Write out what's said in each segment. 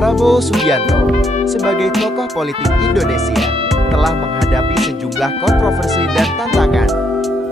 Prabowo Subianto sebagai tokoh politik Indonesia telah menghadapi sejumlah kontroversi dan tantangan.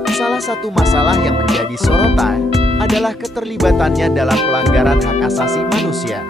Salah satu masalah yang menjadi sorotan adalah keterlibatannya dalam pelanggaran hak asasi manusia.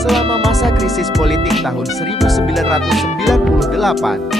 Selama masa krisis politik tahun 1998,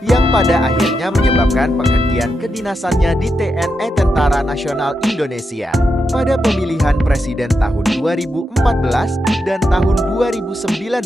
yang pada akhirnya menyebabkan penghentian kedinasannya di TNI e Tentara Nasional Indonesia pada pemilihan presiden tahun 2014 dan tahun 2019.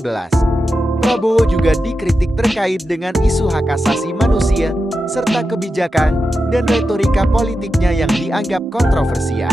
Prabowo juga dikritik terkait dengan isu hak asasi manusia serta kebijakan dan retorika politiknya yang dianggap kontroversial.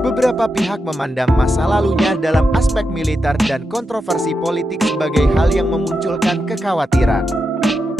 Beberapa pihak memandang masa lalunya dalam aspek militer dan kontroversi politik sebagai hal yang memunculkan kekhawatiran.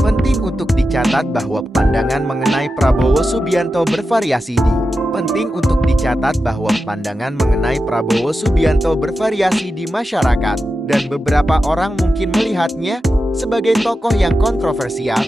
Penting untuk dicatat bahwa pandangan mengenai Prabowo Subianto bervariasi di Penting untuk dicatat bahwa pandangan mengenai Prabowo Subianto bervariasi di masyarakat dan beberapa orang mungkin melihatnya sebagai tokoh yang kontroversial,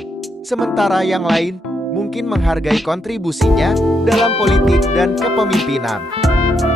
sementara yang lain mungkin menghargai kontribusinya dalam politik dan kepemimpinan.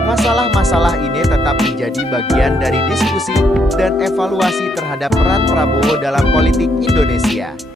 Masalah-masalah ini tetap menjadi bagian dari diskusi dan evaluasi terhadap peran Prabowo dalam politik Indonesia.